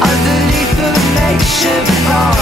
underneath the makeshift bar.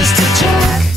Just a joke.